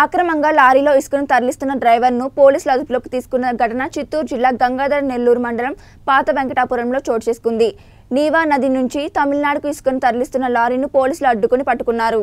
అక్రమంగా లారీలో ఇసుకను తరలిస్తున్న డ్రైవర్ను పోలీసులు అదుపులోకి తీసుకున్న ఘటన చిత్తూరు జిల్లా గంగాధర నెల్లూరు మండలం పాత వెంకటాపురంలో చోటు చేసుకుంది. నీవా నది నుంచి తమిళనాడుకు ఇసుకను తరలిస్తున్న లారీను పోలీసులు అడ్డుకుని పట్టుకున్నారు.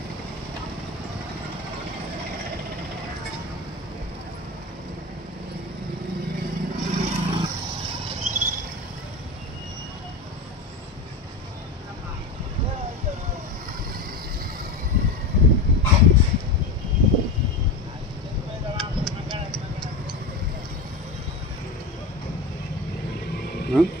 Huh?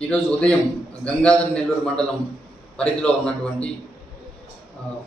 ఈరోజు ఉదయం గంగాధర నెల్లూరు మండలం పరిధిలో ఉన్నటువంటి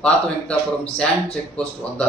పాత వెంకటాపురం శాండ్ చెక్ పోస్ట్ వద్ద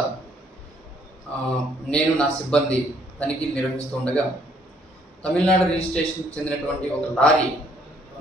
నేను నా సిబ్బంది తనిఖీలు నిర్వహిస్తుండగా తమిళనాడు రిజిస్ట్రేషన్కి చెందినటువంటి ఒక లారీ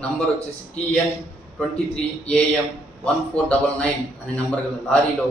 నంబర్ వచ్చేసి TN twenty three AM one four double nine అనే నంబర్ గల లారీలో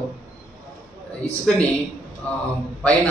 ఇసుకని పైన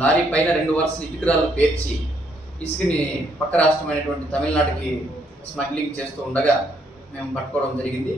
లారీ పైన రెండు వరుసలు ఇటుకరాలు పేర్చి ఇసుకని పక్క రాష్ట్రమైనటువంటి తమిళనాడుకి స్మగ్లింగ్ చేస్తూ ఉండగా మేము పట్టుకోవడం జరిగింది.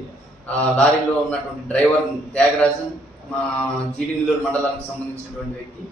ఆ లారీలో ఉన్నటువంటి డ్రైవర్ త్యాగరాజన్ మా జీడినెల్లూరు మండలానికి సంబంధించినటువంటి వ్యక్తి.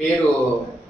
పేరు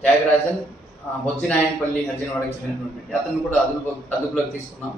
త్యాగరాజన్ ఆ, బొచ్చినాయనపల్లి హర్జనవాడకి చెందినటువంటి అతను కూడా అదుపు అదుపులోకి తీసుకున్నాం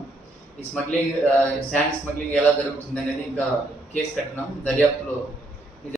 ఈ స్మగ్లింగ్ శాండ్ స్మగ్లింగ్ ఎలా జరుగుతుంది అనేది ఇంకా కేసు కట్టినాం. దర్యాప్తులో